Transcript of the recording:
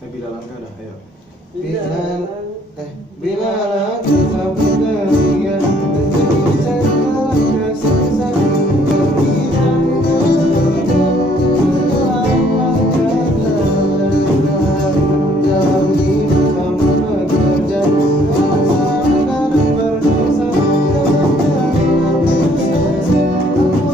Eh bila langkah dah, ayo. Bila